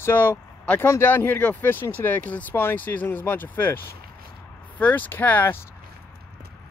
So I come down here to go fishing today because it's spawning season. There's a bunch of fish. First cast,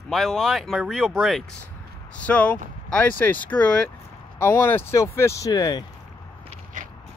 my line, my reel breaks. So I say, screw it. I want to still fish today.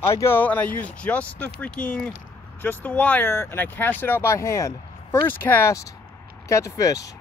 I go and I use just the freaking, just the wire and I cast it out by hand. First cast, catch a fish.